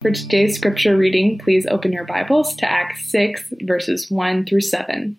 For today's scripture reading, please open your Bibles to Acts 6, verses 1 through 7.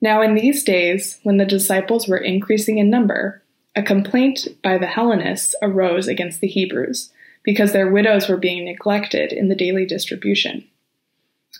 Now, in these days, when the disciples were increasing in number, a complaint by the Hellenists arose against the Hebrews, because their widows were being neglected in the daily distribution.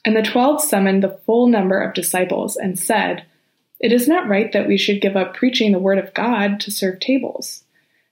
And the twelve summoned the full number of disciples and said, It is not right that we should give up preaching the word of God to serve tables.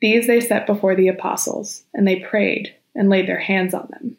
These they set before the apostles, and they prayed and laid their hands on them.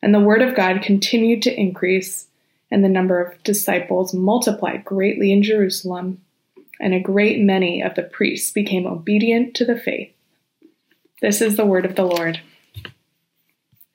And the word of God continued to increase, and the number of disciples multiplied greatly in Jerusalem, and a great many of the priests became obedient to the faith. This is the word of the Lord.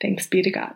Thanks be to God.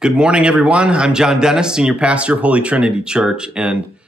Good morning, everyone. I'm Jon Dennis, Senior Pastor of Holy Trinity Church, and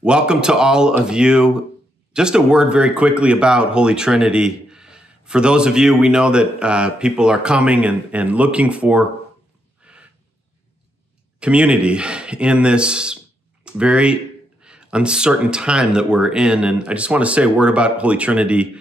welcome to all of you. Just a word very quickly about Holy Trinity for those of you, we know that uh, people are coming and, and looking for community in this very uncertain time that we're in. And I just want to say a word about Holy Trinity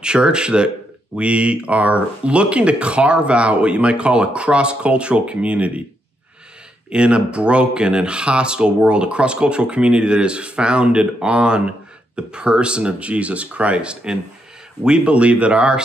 Church that we are looking to carve out what you might call a cross cultural community in a broken and hostile world, a cross cultural community that is founded on the person of Jesus Christ. And we believe that our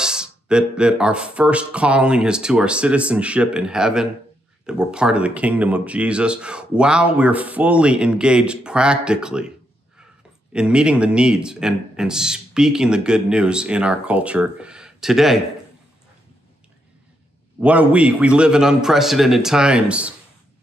that that our first calling is to our citizenship in heaven that we're part of the kingdom of Jesus while we're fully engaged practically in meeting the needs and, and speaking the good news in our culture today. What a week. We live in unprecedented times.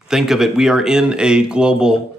Think of it. We are in a global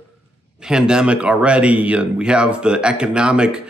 pandemic already, and we have the economic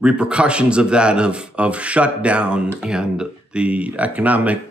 repercussions of that of, of shutdown and the economic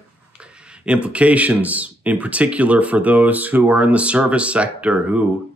implications, in particular for those who are in the service sector who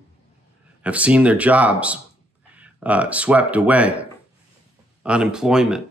have seen their jobs uh, swept away, unemployment.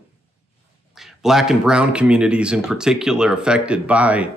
Black and brown communities, in particular, affected by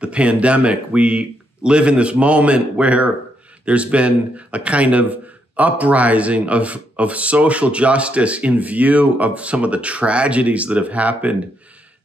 the pandemic. We live in this moment where there's been a kind of uprising of, of social justice in view of some of the tragedies that have happened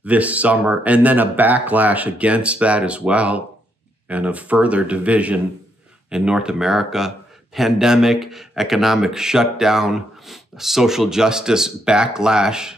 this summer, and then a backlash against that as well, and of further division in North America. Pandemic, economic shutdown, social justice backlash.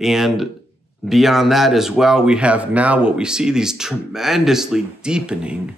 And beyond that as well, we have now what we see these tremendously deepening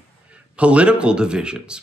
political divisions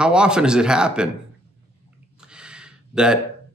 how often does it happen that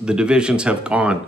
the divisions have gone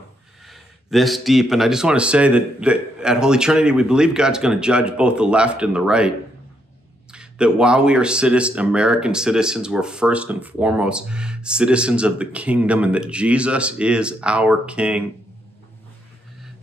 this deep? And I just want to say that, that at Holy Trinity, we believe God's going to judge both the left and the right. That while we are citizen, American citizens, we're first and foremost citizens of the kingdom, and that Jesus is our King,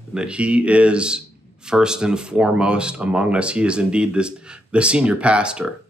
and that He is first and foremost among us. He is indeed this, the senior pastor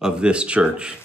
of this church.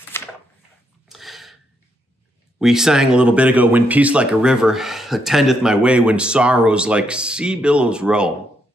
We sang a little bit ago, when peace like a river attendeth my way, when sorrows like sea billows roll.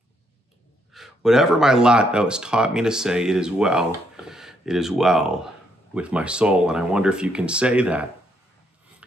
Whatever my lot thou hast taught me to say, it is well, it is well with my soul. And I wonder if you can say that.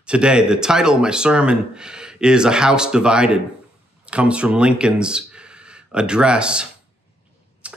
Today, the title of my sermon is A House Divided. It comes from Lincoln's address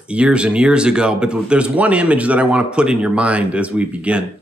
years and years ago, but there's one image that I want to put in your mind as we begin.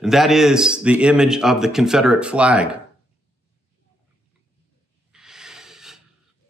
And that is the image of the Confederate flag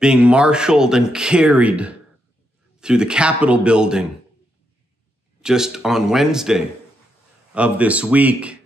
being marshaled and carried through the Capitol building just on Wednesday of this week.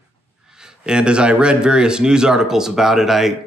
And as I read various news articles about it, I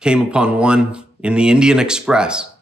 came upon one in the Indian Express.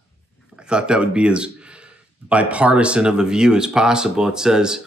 I thought that would be as bipartisan of a view as possible. It says,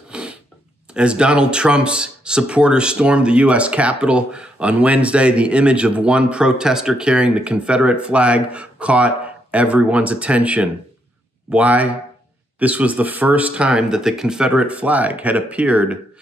as Donald Trump's supporters stormed the U.S. Capitol on Wednesday, the image of one protester carrying the Confederate flag caught everyone's attention. Why? This was the first time that the Confederate flag had appeared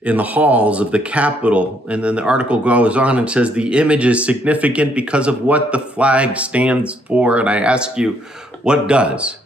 in the halls of the Capitol. And then the article goes on and says the image is significant because of what the flag stands for. And I ask you, what does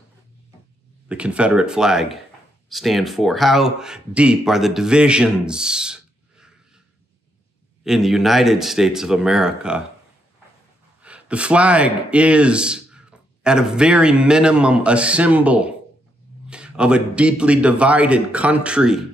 the Confederate flag stand for? How deep are the divisions in the United States of America? The flag is, at a very minimum, a symbol of a deeply divided country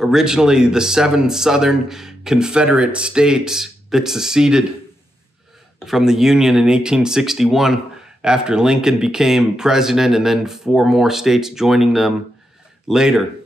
originally the seven southern Confederate states that seceded from the Union in 1861 after Lincoln became president, and then four more states joining them later.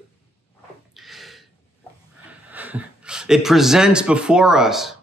It presents before us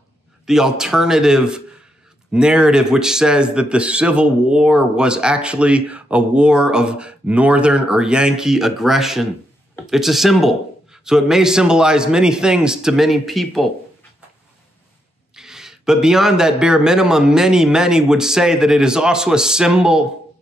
the alternative narrative, which says that the Civil War was actually a war of Northern or Yankee aggression. It's a symbol. So it may symbolize many things to many people. But beyond that bare minimum, many, many would say that it is also a symbol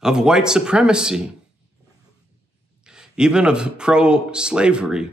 of white supremacy, even of pro slavery.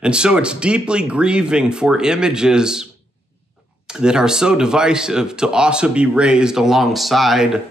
And so it's deeply grieving for images that are so divisive to also be raised alongside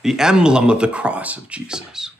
the emblem of the cross of Jesus.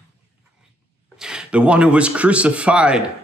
The one who was crucified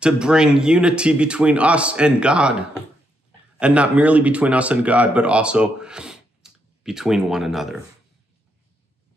to bring unity between us and God, and not merely between us and God, but also between one another.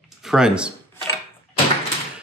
Friends,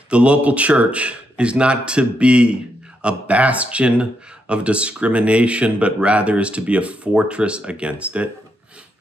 the local church is not to be a bastion of discrimination, but rather is to be a fortress against it.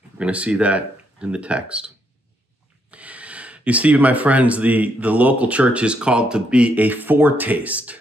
We're going to see that in the text. You see, my friends, the, the local church is called to be a foretaste,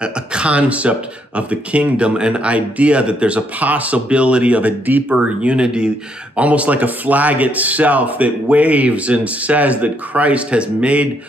a, a concept of the kingdom, an idea that there's a possibility of a deeper unity, almost like a flag itself that waves and says that Christ has made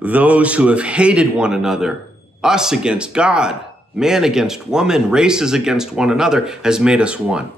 those who have hated one another, us against God, man against woman, races against one another, has made us one.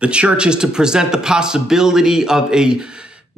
The church is to present the possibility of a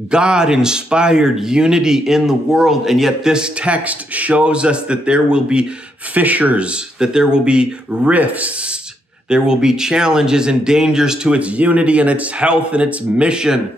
God inspired unity in the world. And yet this text shows us that there will be fissures, that there will be rifts, there will be challenges and dangers to its unity and its health and its mission,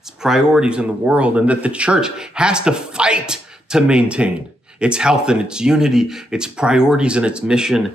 its priorities in the world, and that the church has to fight to maintain its health and its unity, its priorities and its mission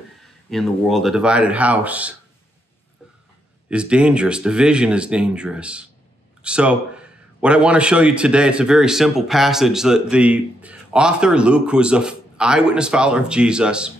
in the world. A divided house is dangerous. Division is dangerous. So, what I want to show you today, it's a very simple passage that the author Luke, who is an eyewitness follower of Jesus,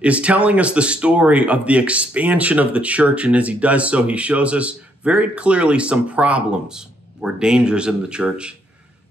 is telling us the story of the expansion of the church. And as he does so, he shows us very clearly some problems or dangers in the church,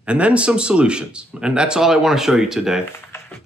and then some solutions. And that's all I want to show you today.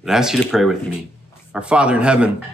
And ask you to pray with me. Our Father in heaven,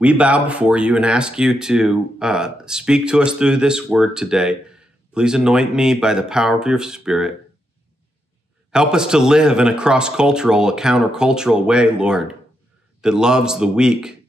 we bow before you and ask you to uh, speak to us through this word today. Please anoint me by the power of your spirit. Help us to live in a cross cultural, a countercultural way, Lord, that loves the weak,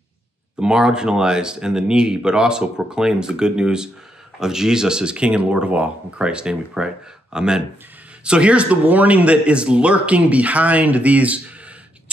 the marginalized, and the needy, but also proclaims the good news of Jesus as King and Lord of all. In Christ's name we pray. Amen. So here's the warning that is lurking behind these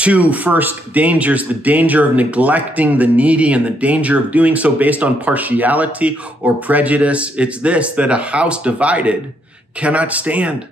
Two, first dangers, the danger of neglecting the needy and the danger of doing so based on partiality or prejudice. It's this, that a house divided cannot stand.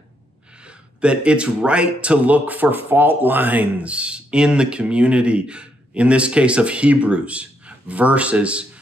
That it's right to look for fault lines in the community, in this case of Hebrews versus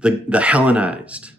the, the Hellenized.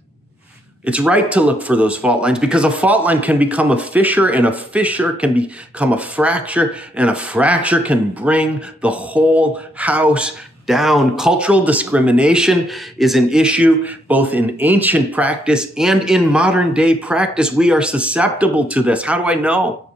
It's right to look for those fault lines because a fault line can become a fissure and a fissure can become a fracture and a fracture can bring the whole house down. Cultural discrimination is an issue both in ancient practice and in modern day practice. We are susceptible to this. How do I know?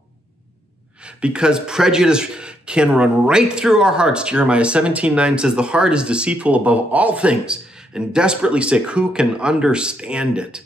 Because prejudice can run right through our hearts. Jeremiah 17 9 says, The heart is deceitful above all things and desperately sick. Who can understand it?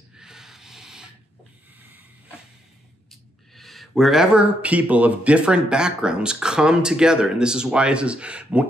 Wherever people of different backgrounds come together, and this is why this is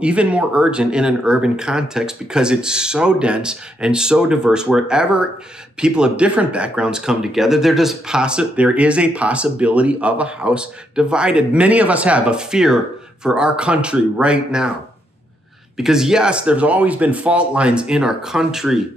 even more urgent in an urban context because it's so dense and so diverse. Wherever people of different backgrounds come together, there, does possi- there is a possibility of a house divided. Many of us have a fear for our country right now. Because yes, there's always been fault lines in our country.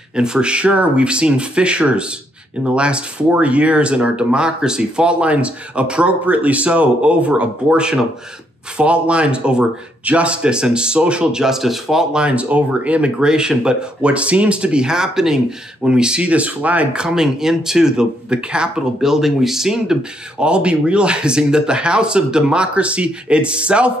And for sure, we've seen fissures in the last four years in our democracy, fault lines appropriately so over abortion, fault lines over justice and social justice, fault lines over immigration. But what seems to be happening when we see this flag coming into the, the Capitol building, we seem to all be realizing that the house of democracy itself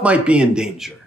might be in danger.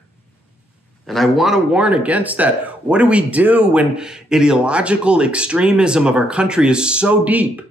And I want to warn against that. What do we do when ideological extremism of our country is so deep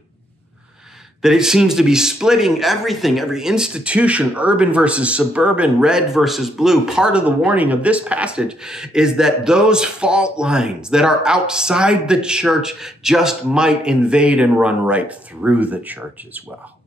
that it seems to be splitting everything, every institution, urban versus suburban, red versus blue? Part of the warning of this passage is that those fault lines that are outside the church just might invade and run right through the church as well.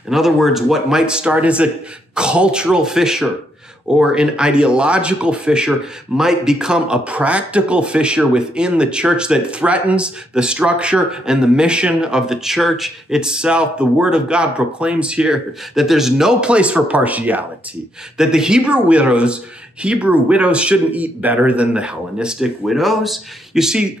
In other words, what might start as a cultural fissure or an ideological fissure might become a practical fissure within the church that threatens the structure and the mission of the church itself. The word of God proclaims here that there's no place for partiality, that the Hebrew widows, Hebrew widows shouldn't eat better than the Hellenistic widows. You see,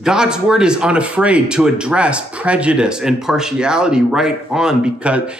God's word is unafraid to address prejudice and partiality right on because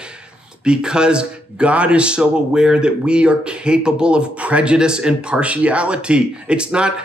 because God is so aware that we are capable of prejudice and partiality. It's not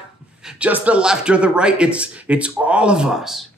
just the left or the right, it's, it's all of us.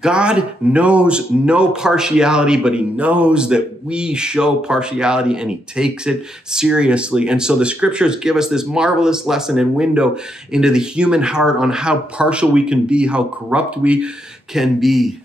God knows no partiality, but he knows that we show partiality and he takes it seriously. And so the scriptures give us this marvelous lesson and window into the human heart on how partial we can be, how corrupt we can be.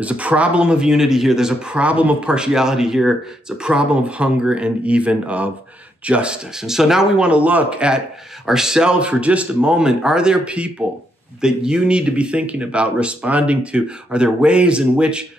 There's a problem of unity here. There's a problem of partiality here. It's a problem of hunger and even of justice. And so now we want to look at ourselves for just a moment. Are there people that you need to be thinking about responding to? Are there ways in which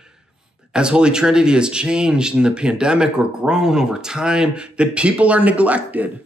as Holy Trinity has changed in the pandemic or grown over time, that people are neglected,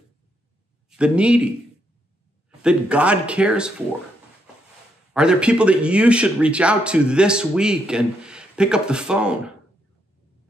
the needy, that God cares for? Are there people that you should reach out to this week and pick up the phone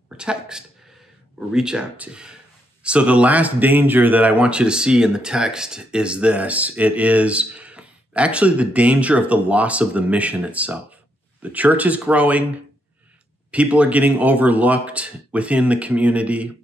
or text or reach out to? So, the last danger that I want you to see in the text is this it is actually the danger of the loss of the mission itself. The church is growing, people are getting overlooked within the community,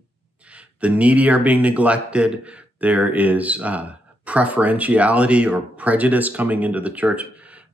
the needy are being neglected, there is uh, preferentiality or prejudice coming into the church.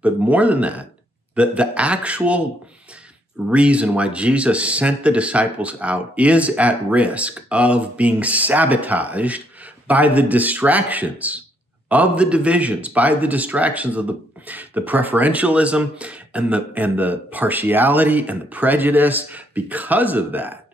But more than that, the, the actual reason why Jesus sent the disciples out is at risk of being sabotaged by the distractions of the divisions, by the distractions of the, the preferentialism and the, and the partiality and the prejudice. Because of that,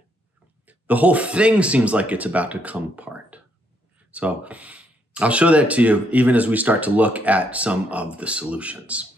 the whole thing seems like it's about to come apart. So I'll show that to you even as we start to look at some of the solutions.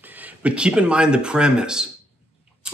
But keep in mind the premise,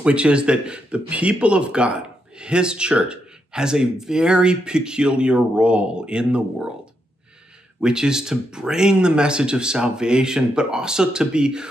which is that the people of God, his church, has a very peculiar role in the world, which is to bring the message of salvation, but also to be,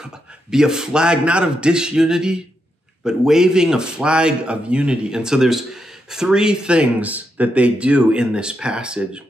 be a flag not of disunity, but waving a flag of unity. And so there's three things that they do in this passage.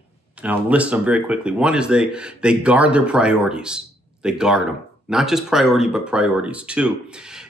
And I'll list them very quickly. One is they, they guard their priorities. They guard them not just priority, but priorities. Two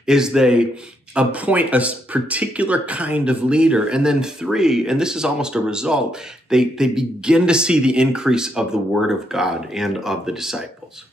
is they appoint a particular kind of leader. And then three, and this is almost a result, they, they begin to see the increase of the word of God and of the disciples.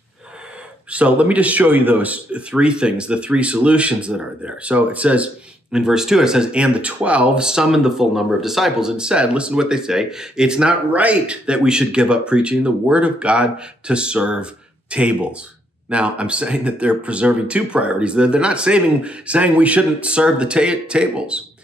So let me just show you those three things, the three solutions that are there. So it says, in verse 2, it says, And the 12 summoned the full number of disciples and said, Listen to what they say. It's not right that we should give up preaching the word of God to serve tables. Now, I'm saying that they're preserving two priorities. They're, they're not saving, saying we shouldn't serve the ta- tables.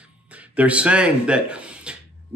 They're saying that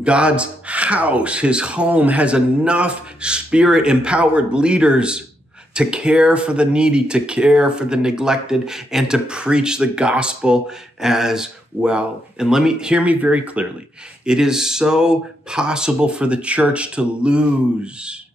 God's house, his home, has enough spirit empowered leaders to care for the needy, to care for the neglected, and to preach the gospel as well. And let me hear me very clearly. It is so possible for the church to lose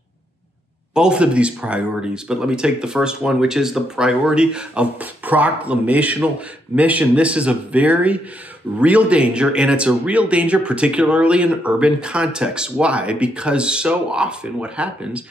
both of these priorities. But let me take the first one, which is the priority of proclamational mission. This is a very real danger, and it's a real danger, particularly in urban contexts. Why? Because so often what happens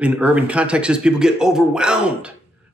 in urban contexts is people get overwhelmed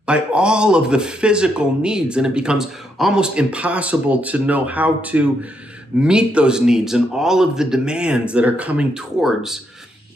by all of the physical needs, and it becomes almost impossible to know how to meet those needs and all of the demands that are coming towards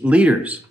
leaders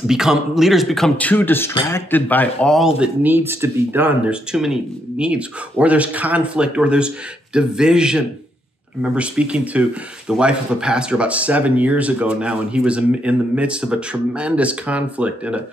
become leaders become too distracted by all that needs to be done. There's too many needs or there's conflict or there's division. I remember speaking to the wife of a pastor about seven years ago now and he was in the midst of a tremendous conflict in a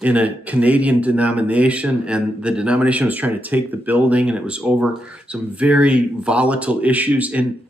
in a canadian denomination and the denomination was trying to take the building and it was over some very volatile issues. And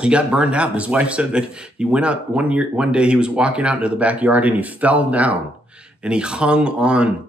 he got burned out. His wife said that he went out one year, one day he was walking out into the backyard and he fell down and he hung on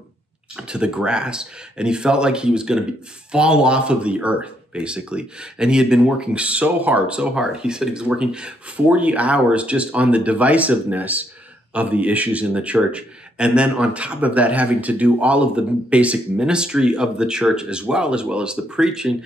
to the grass and he felt like he was going to fall off of the earth basically. And he had been working so hard, so hard. He said he was working 40 hours just on the divisiveness of the issues in the church. And then on top of that, having to do all of the basic ministry of the church as well, as well as the preaching.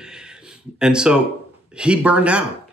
And so he burned out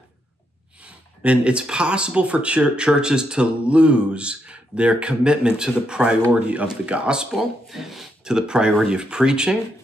and it's possible for ch- churches to lose their commitment to the priority of the gospel, to the priority of preaching.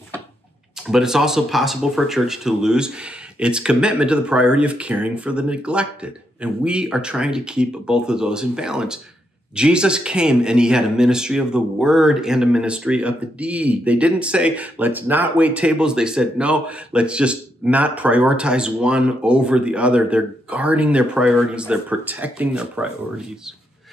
But it's also possible for a church to lose its commitment to the priority of caring for the neglected. And we are trying to keep both of those in balance. Jesus came and he had a ministry of the word and a ministry of the deed. They didn't say, let's not wait tables. They said, no, let's just not prioritize one over the other. They're guarding their priorities. They're protecting their priorities.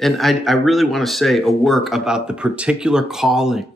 And I, I really want to say a work about the particular calling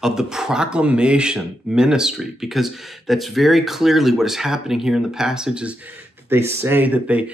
of the proclamation ministry, because that's very clearly what is happening here in the passage is they say that they,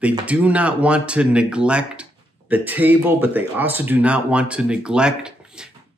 they do not want to neglect the table, but they also do not want to neglect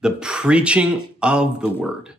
the preaching of the word.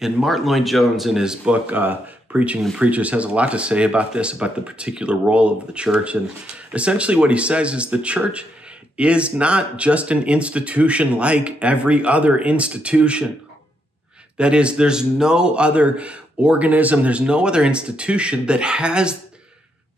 And Martyn Lloyd-Jones, in his book, uh, Preaching and Preachers, has a lot to say about this, about the particular role of the church. And essentially, what he says is the church is not just an institution like every other institution. That is, there's no other organism, there's no other institution that has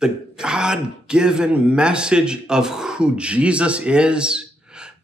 the God given message of who Jesus is,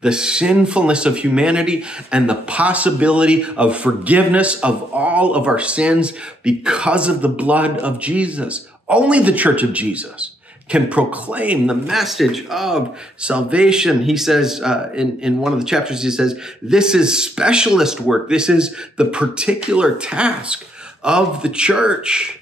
the sinfulness of humanity, and the possibility of forgiveness of all of our sins because of the blood of Jesus. Only the church of Jesus can proclaim the message of salvation. He says uh, in, in one of the chapters, he says, This is specialist work. This is the particular task of the church.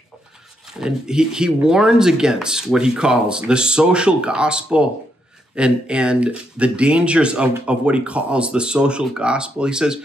And he, he warns against what he calls the social gospel and, and the dangers of, of what he calls the social gospel. He says,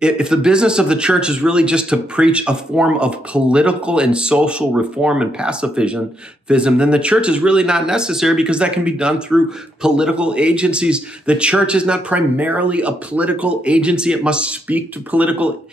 if the business of the church is really just to preach a form of political and social reform and pacifism, then the church is really not necessary because that can be done through political agencies. The church is not primarily a political agency. It must speak to political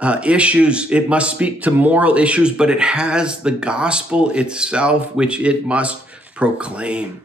uh, issues. It must speak to moral issues, but it has the gospel itself, which it must proclaim.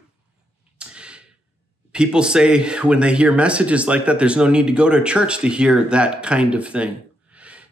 People say when they hear messages like that, there's no need to go to church to hear that kind of thing.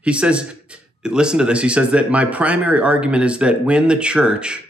He says, listen to this. He says that my primary argument is that when the church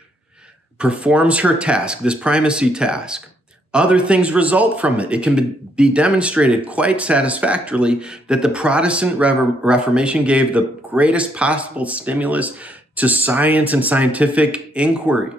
performs her task, this primacy task, other things result from it. It can be demonstrated quite satisfactorily that the Protestant Reformation gave the greatest possible stimulus to science and scientific inquiry.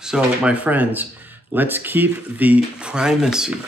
So, my friends, let's keep the primacy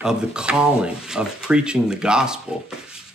of the calling of preaching the gospel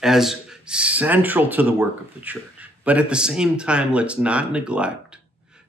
as central to the work of the church. But at the same time, let's not neglect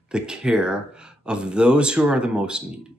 the care of those who are the most needy.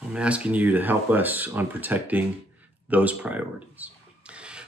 I'm asking you to help us on protecting those priorities.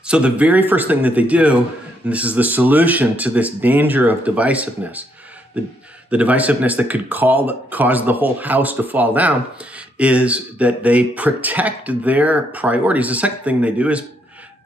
So, the very first thing that they do, and this is the solution to this danger of divisiveness, the, the divisiveness that could call, cause the whole house to fall down is that they protect their priorities. The second thing they do is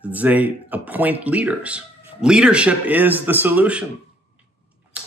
they appoint leaders. Leadership is the solution.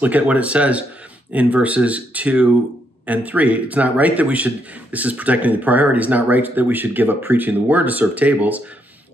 Look at what it says in verses 2 and 3. It's not right that we should, this is protecting the priorities, not right that we should give up preaching the word to serve tables.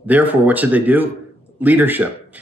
Therefore, what should they do? Leadership.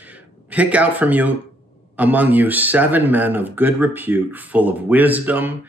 Pick out from you among you seven men of good repute, full of wisdom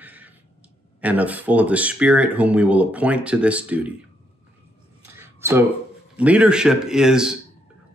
and of full of the Spirit, whom we will appoint to this duty. So, leadership is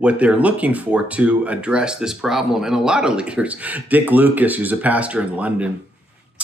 what they're looking for to address this problem. And a lot of leaders, Dick Lucas, who's a pastor in London,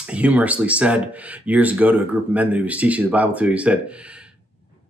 humorously said years ago to a group of men that he was teaching the Bible to, he said,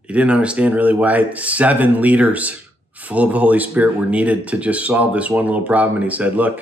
he didn't understand really why seven leaders full of the Holy Spirit were needed to just solve this one little problem. And he said, look,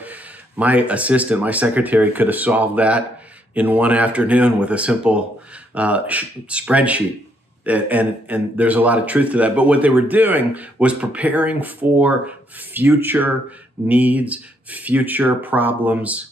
my assistant, my secretary could have solved that in one afternoon with a simple uh, sh- spreadsheet. And, and there's a lot of truth to that. But what they were doing was preparing for future needs, future problems,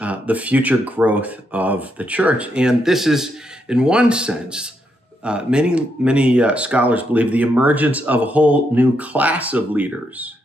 uh, the future growth of the church. And this is, in one sense, uh, many many uh, scholars believe the emergence of a whole new class of leaders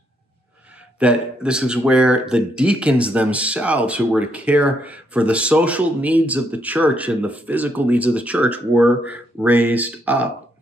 that this is where the deacons themselves, who were to care for the social needs of the church and the physical needs of the church, were raised up.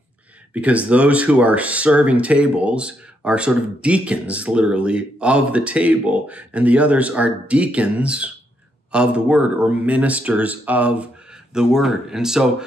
Because those who are serving tables are sort of deacons, literally, of the table, and the others are deacons of the word or ministers of the word. And so,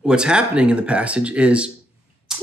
what's happening in the passage is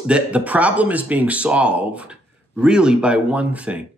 that the problem is being solved really by one thing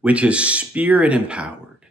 which is spirit empowered,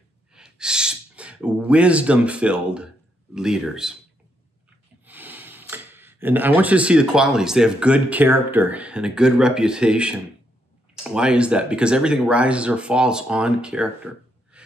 wisdom filled leaders. And I want you to see the qualities. They have good character and a good reputation. Why is that? Because everything rises or falls on character.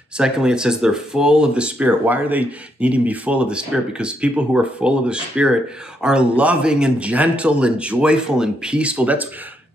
Secondly, it says they're full of the Spirit. Why are they needing to be full of the Spirit? Because people who are full of the Spirit are loving and gentle and joyful and peaceful. That's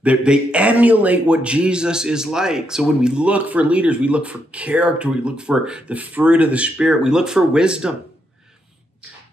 they, they emulate what Jesus is like. So when we look for leaders, we look for character, we look for the fruit of the Spirit, we look for wisdom.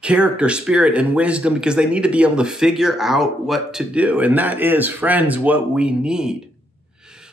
Character, spirit, and wisdom because they need to be able to figure out what to do. And that is, friends, what we need.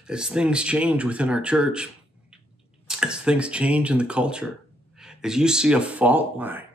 As things change within our church, as things change in the culture, as you see a fault line,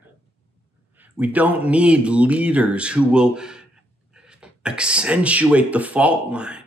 we don't need leaders who will accentuate the fault line,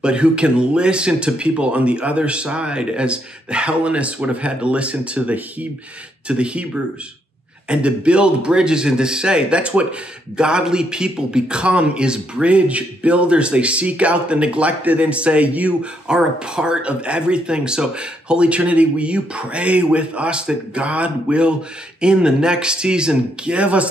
but who can listen to people on the other side as the Hellenists would have had to listen to the, he- to the Hebrews. And to build bridges and to say that's what godly people become is bridge builders. They seek out the neglected and say you are a part of everything. So holy trinity will you pray with us that god will in the next season give us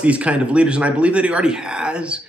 these kind of leaders? And i believe that he already has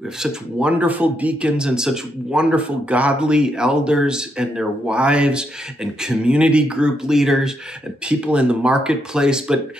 we have such wonderful deacons and such wonderful godly elders and their wives and community group leaders and people in the marketplace. But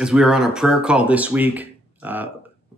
as we were on our prayer call this week, uh,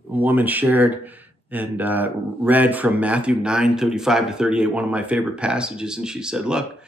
a woman shared and uh, read from Matthew 9 35 to 38, one of my favorite passages. And she said, Look,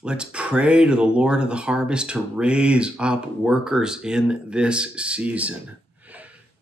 let's pray to the Lord of the harvest to raise up workers in this season.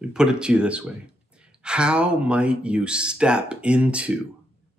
We put it to you this way how might you step into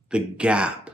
the gap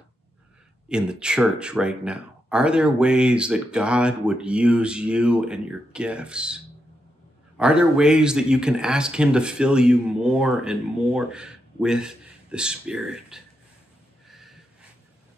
in the church right now? Are there ways that God would use you and your gifts? Are there ways that you can ask Him to fill you more and more with the Spirit?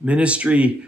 Ministry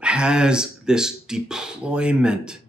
has this deployment,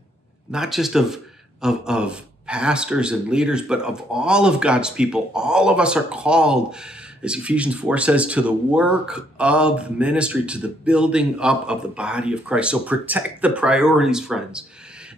not just of, of, of pastors and leaders, but of all of God's people. All of us are called, as Ephesians 4 says, to the work of ministry, to the building up of the body of Christ. So protect the priorities, friends,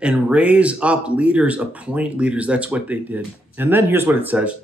and raise up leaders, appoint leaders. That's what they did. And then here's what it says.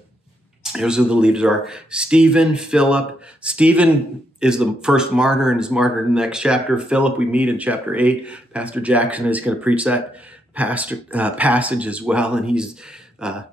Here's who the leaders are Stephen, Philip. Stephen is the first martyr and is martyred in the next chapter. Philip, we meet in chapter 8. Pastor Jackson is going to preach that pastor, uh, passage as well. And he's, uh,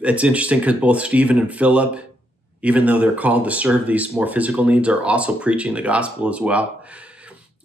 it's interesting because both Stephen and Philip, even though they're called to serve these more physical needs, are also preaching the gospel as well.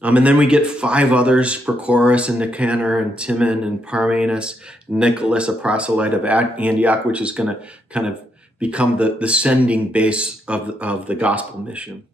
Um, and then we get five others, Prochorus and Nicanor and Timon and Parmenas, Nicholas, a proselyte of Antioch, which is going to kind of become the, the sending base of, of the gospel mission.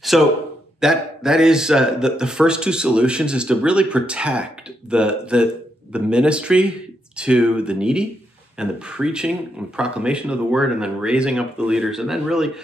So that that is uh, the, the first two solutions is to really protect the, the, the ministry to the needy and the preaching and proclamation of the word and then raising up the leaders and then really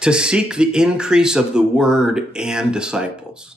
to seek the increase of the word and disciples.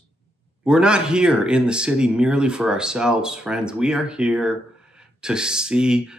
We're not here in the city merely for ourselves, friends. We are here to see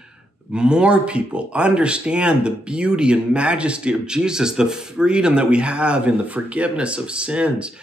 more people understand the beauty and majesty of Jesus, the freedom that we have in the forgiveness of sins.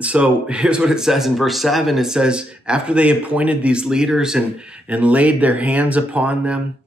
So here's what it says in verse 7 it says, After they appointed these leaders and, and laid their hands upon them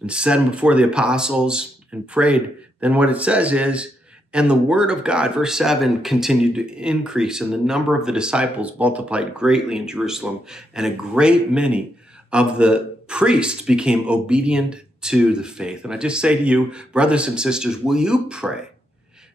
and set them before the apostles and prayed, then what it says is, and the word of God, verse 7, continued to increase, and the number of the disciples multiplied greatly in Jerusalem, and a great many of the priests became obedient to the faith. And I just say to you, brothers and sisters, will you pray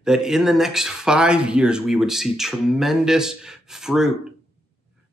that in the next five years we would see tremendous fruit?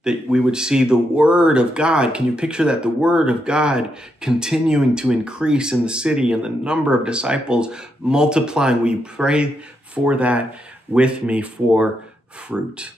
That we would see the Word of God. Can you picture that? The Word of God continuing to increase in the city and the number of disciples multiplying. We pray for that with me for fruit.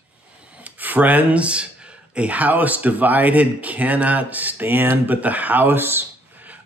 Friends, a house divided cannot stand, but the house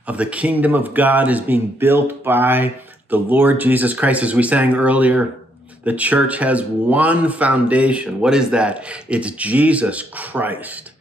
of the kingdom of God is being built by the Lord Jesus Christ. As we sang earlier, the church has one foundation. What is that? It's Jesus Christ,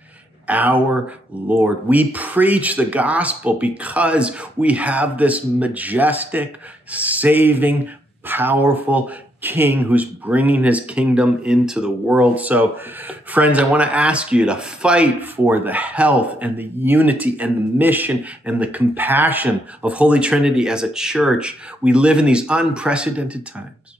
our Lord. We preach the gospel because we have this majestic, saving, powerful, king who's bringing his kingdom into the world. So, friends, I want to ask you to fight for the health and the unity and the mission and the compassion of Holy Trinity as a church. We live in these unprecedented times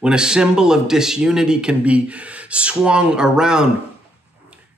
when a symbol of disunity can be swung around.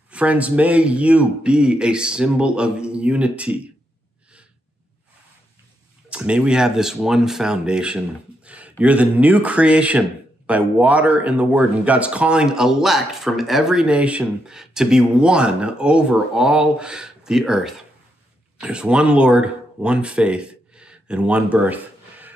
Friends, may you be a symbol of unity. May we have this one foundation you're the new creation by water and the word. And God's calling elect from every nation to be one over all the earth. There's one Lord, one faith, and one birth.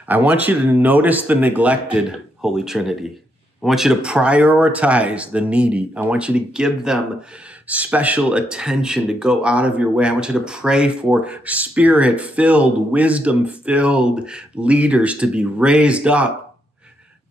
I want you to notice the neglected Holy Trinity. I want you to prioritize the needy. I want you to give them special attention to go out of your way. I want you to pray for spirit filled, wisdom filled leaders to be raised up.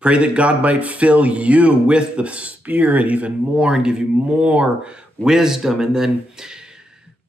Pray that God might fill you with the spirit even more and give you more wisdom. And then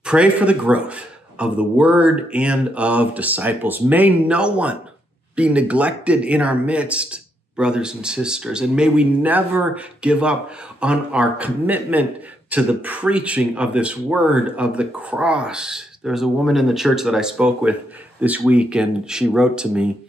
pray for the growth of the word and of disciples. May no one be neglected in our midst brothers and sisters. And may we never give up on our commitment to the preaching of this word of the cross. There's a woman in the church that I spoke with this week, and she wrote to me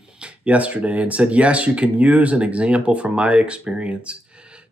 yesterday and said, Yes, you can use an example from my experience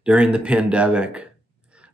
during the pandemic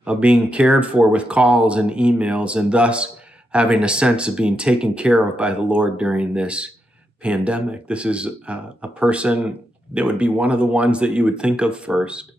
of being cared for with calls and emails, and thus having a sense of being taken care of by the Lord during this pandemic. This is a, a person that would be one of the ones that you would think of first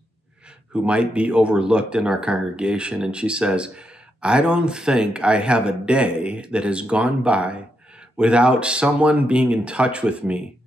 who might be overlooked in our congregation. And she says, I don't think I have a day that has gone by without someone being in touch with me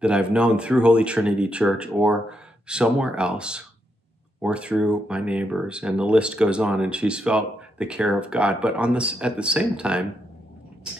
that I've known through Holy Trinity Church or somewhere else or through my neighbors. And the list goes on, and she's felt the care of God. But on this, at the same time,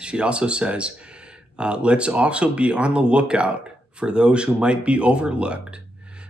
she also says, uh, let's also be on the lookout for those who might be overlooked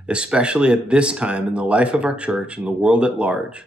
especially at this time in the life of our church and the world at large,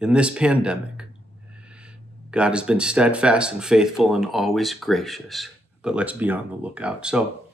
in this pandemic. God has been steadfast and faithful and always gracious, but let's be on the lookout. So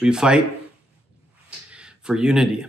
we fight for unity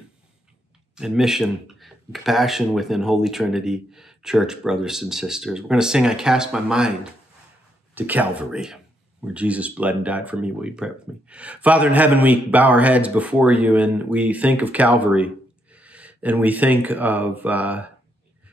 and mission and compassion within Holy Trinity Church, brothers and sisters. We're going to sing I Cast My Mind to Calvary where Jesus bled and died for me. Will you pray with me? Father in heaven, we bow our heads before you and we think of Calvary and we think of uh,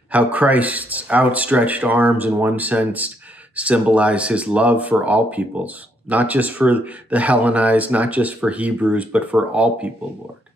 how Christ's outstretched arms, in one sense, symbolize his love for all peoples, not just for the Hellenized, not just for Hebrews, but for all people, Lord.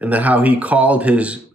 And that how he called his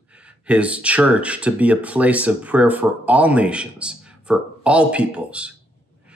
his church to be a place of prayer for all nations, for all peoples.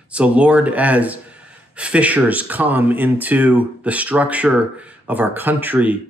So, Lord, as fissures come into the structure of our country,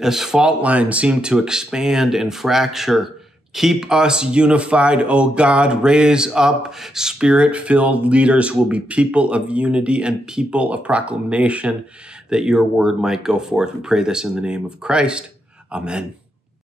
as fault lines seem to expand and fracture, keep us unified, O God. Raise up spirit filled leaders who will be people of unity and people of proclamation that your word might go forth. We pray this in the name of Christ. Amen.